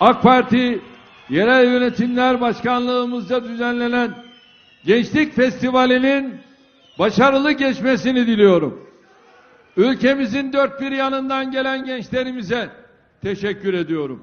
AK Parti Yerel Yönetimler Başkanlığımızda düzenlenen Gençlik Festivali'nin başarılı geçmesini diliyorum. Ülkemizin dört bir yanından gelen gençlerimize teşekkür ediyorum.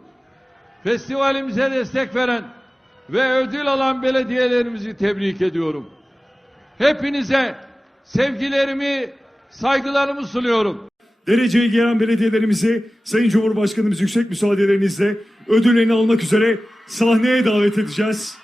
Festivalimize destek veren ve ödül alan belediyelerimizi tebrik ediyorum. Hepinize sevgilerimi, saygılarımı sunuyorum. Dereceye giren belediyelerimizi Sayın Cumhurbaşkanımız yüksek müsaadelerinizle ödüllerini almak üzere sahneye davet edeceğiz.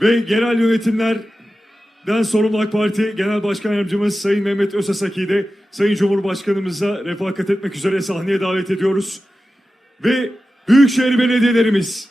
Ve yerel yönetimlerden sorumlu AK Parti Genel Başkan Yardımcımız Sayın Mehmet Özasaki'yi de Sayın Cumhurbaşkanımızla refakat etmek üzere sahneye davet ediyoruz. Ve Büyükşehir Belediyelerimiz,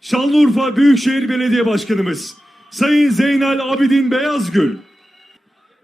Şanlıurfa Büyükşehir Belediye Başkanımız Sayın Zeynel Abidin Beyazgül,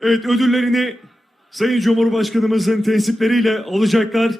Evet ödüllerini Sayın Cumhurbaşkanımızın tensipleriyle alacaklar.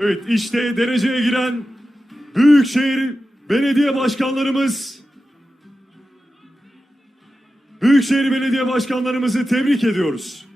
Evet işte dereceye giren Büyükşehir Belediye Başkanlarımız Büyükşehir Belediye Başkanlarımızı tebrik ediyoruz.